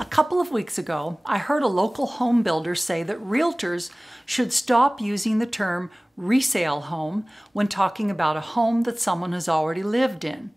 A couple of weeks ago, I heard a local home builder say that realtors should stop using the term resale home when talking about a home that someone has already lived in.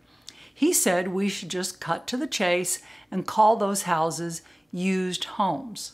He said we should just cut to the chase and call those houses used homes.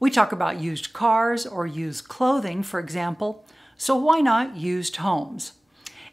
We talk about used cars or used clothing, for example, so why not used homes?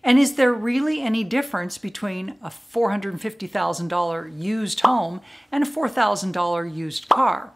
And is there really any difference between a $450,000 used home and a $4,000 used car?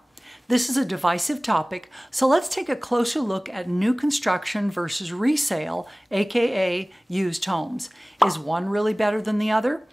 This is a divisive topic, so let's take a closer look at new construction versus resale, aka used homes. Is one really better than the other?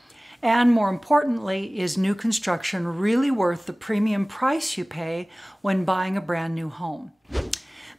And more importantly, is new construction really worth the premium price you pay when buying a brand new home?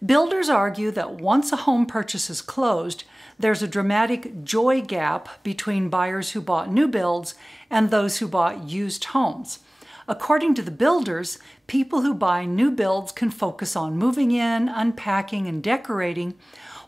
Builders argue that once a home purchase is closed, there's a dramatic joy gap between buyers who bought new builds and those who bought used homes. According to the builders, people who buy new builds can focus on moving in, unpacking, and decorating,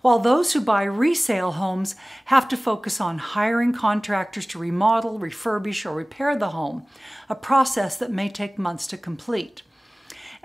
while those who buy resale homes have to focus on hiring contractors to remodel, refurbish, or repair the home, a process that may take months to complete.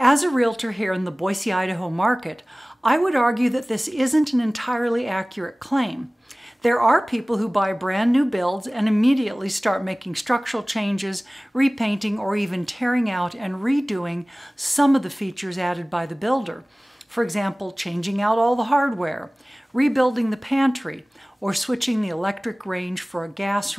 As a realtor here in the Boise, Idaho market, I would argue that this isn't an entirely accurate claim. There are people who buy brand new builds and immediately start making structural changes, repainting, or even tearing out and redoing some of the features added by the builder. For example, changing out all the hardware, rebuilding the pantry, or switching the electric range for a gas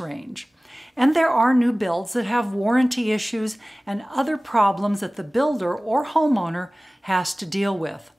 range. And there are new builds that have warranty issues and other problems that the builder or homeowner has to deal with.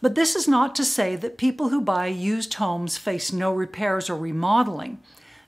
But this is not to say that people who buy used homes face no repairs or remodeling.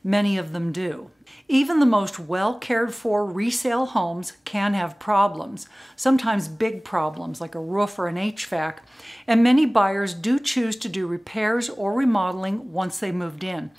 Many of them do. Even the most well cared for resale homes can have problems, sometimes big problems like a roof or an HVAC, and many buyers do choose to do repairs or remodeling once they moved in.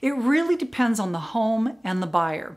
It really depends on the home and the buyer.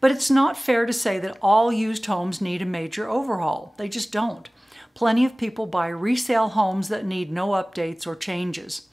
But it's not fair to say that all used homes need a major overhaul. They just don't. Plenty of people buy resale homes that need no updates or changes.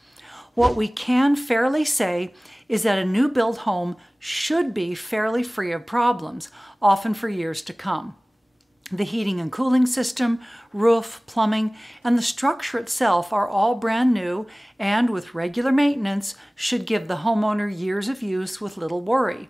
What we can fairly say is that a new build home should be fairly free of problems, often for years to come. The heating and cooling system, roof, plumbing, and the structure itself are all brand new and with regular maintenance should give the homeowner years of use with little worry.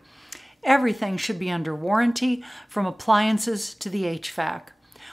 Everything should be under warranty from appliances to the HVAC.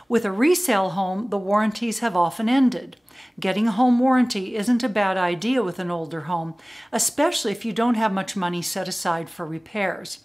With a resale home, the warranties have often ended. Getting a home warranty isn't a bad idea with an older home, especially if you don't have much money set aside for repairs.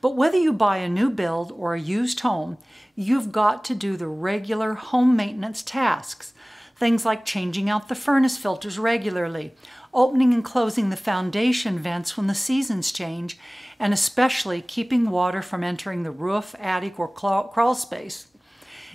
But whether you buy a new build or a used home, you've got to do the regular home maintenance tasks. Things like changing out the furnace filters regularly, opening and closing the foundation vents when the seasons change, and especially keeping water from entering the roof, attic, or crawl space.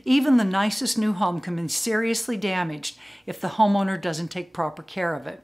Even the nicest new home can be seriously damaged if the homeowner doesn't take proper care of it.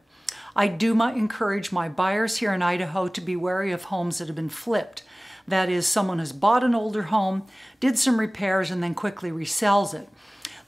I do encourage my buyers here in Idaho to be wary of homes that have been flipped. That is, someone has bought an older home, did some repairs, and then quickly resells it.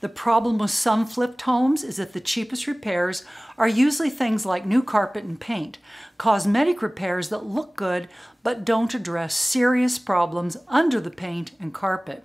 The problem with some flipped homes is that the cheapest repairs are usually things like new carpet and paint, cosmetic repairs that look good but don't address serious problems under the paint and carpet.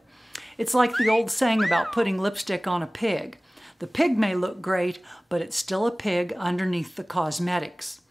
It's like the old saying about putting lipstick on a pig. The pig may look great, but it's still a pig underneath the cosmetics.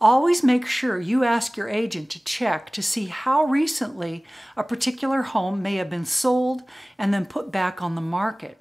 Always make sure you ask your agent to check to see how recently a particular home may have been sold and then put back on the market.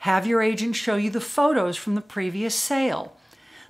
Have your agent show you the photos from the previous sale.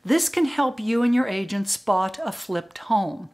This can help you and your agent spot a flipped home.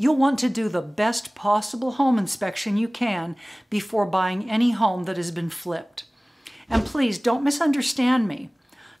You'll want to do the best possible home inspection you can before buying any home that has been flipped. And please don't misunderstand me.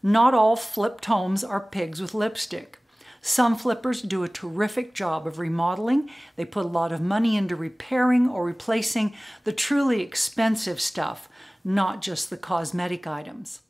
Not all flipped homes are pigs with lipstick. Some flippers do a terrific job of remodeling. They put a lot of money into repairing or replacing the truly expensive stuff, not just the cosmetic items.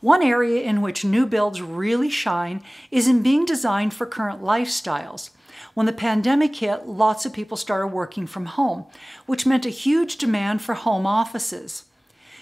One area in which new builds really shine is in being designed for current lifestyles. When the pandemic hit, lots of people started working from home, which meant a huge demand for home offices.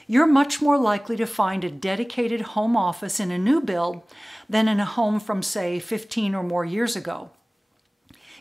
You're much more likely to find a dedicated home office in a new build than in a home from, say, 15 or more years ago.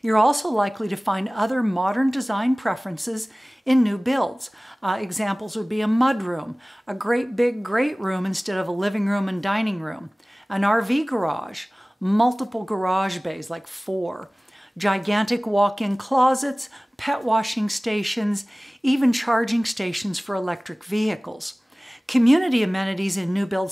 You're also likely to find other modern design preferences in new builds. Uh, examples would be a mudroom, a great big great room instead of a living room and dining room, an RV garage, multiple garage bays, like four, gigantic walk-in closets, pet washing stations, even charging stations for electric vehicles. Community amenities in new build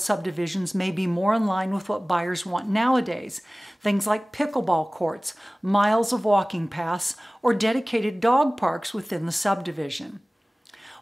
subdivisions may be more in line with what buyers want nowadays. Things like pickleball courts, miles of walking paths, or dedicated dog parks within the subdivision.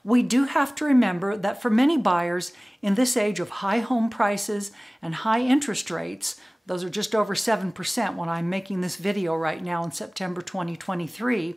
We do have to remember that for many buyers in this age of high home prices and high interest rates, those are just over 7% when I'm making this video right now in September 2023,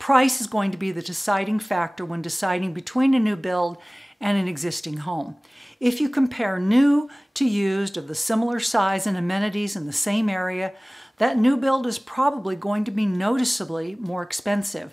price is going to be the deciding factor when deciding between a new build and an existing home. If you compare new to used of the similar size and amenities in the same area, that new build is probably going to be noticeably more expensive.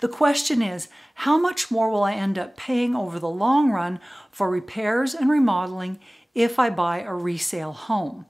The question is, how much more will I end up paying over the long run for repairs and remodeling if I buy a resale home?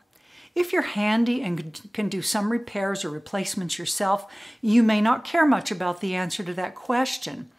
If you're handy and can do some repairs or replacements yourself, you may not care much about the answer to that question.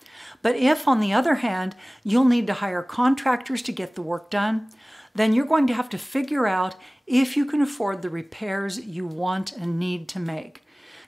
But if, on the other hand, you'll need to hire contractors to get the work done, then you're going to have to figure out if you can afford the repairs you want and need to make.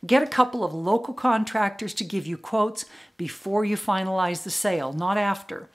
Get a couple of local contractors to give you quotes before you finalize the sale, not after.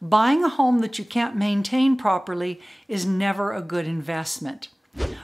Buying a home that you can't maintain properly is never a good investment.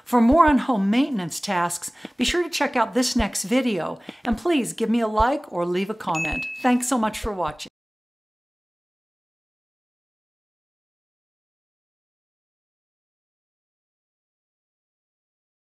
For more on home maintenance tasks, be sure to check out this next video, and please give me a like or leave a comment. Thanks so much for watching.